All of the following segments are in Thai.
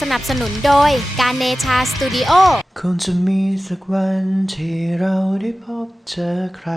สนับสนุนโดยการเนชาสตูดิโอคงจะมีสักวันที่เราได้พบเจอใคร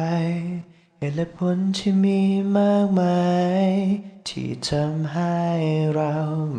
เหตุและผลที่มีมากมาย ที่ทำให้เรา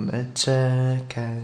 มาเจอกัน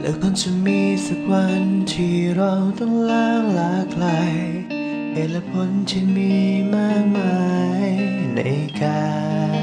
แล้วคงจะมีสักวันที่เราต้องล้างลาไกลเหตุและผลที่มีมากมายในการ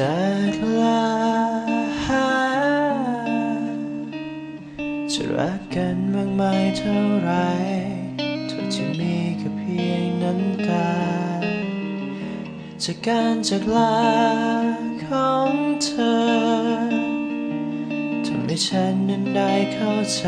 จากลาจะรักกันมากมายเท่าไรเท่าที่มีก็เพียงน้ำตา จากการจากลาของเธอทำให้ฉันนั้นได้เข้าใจ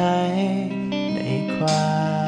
ในความ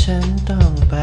ฉันต้องไป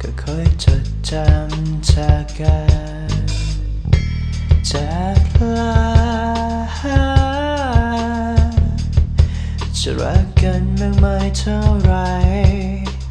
ก็คอยจดจำจากกันจากลาจะรักกันมากมายเท่าไร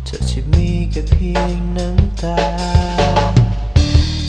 เธอที่มีก็เพียงน้ำตา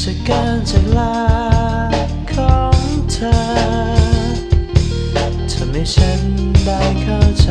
จากการจากลาของเธอทำให้ฉันได้เข้าใจ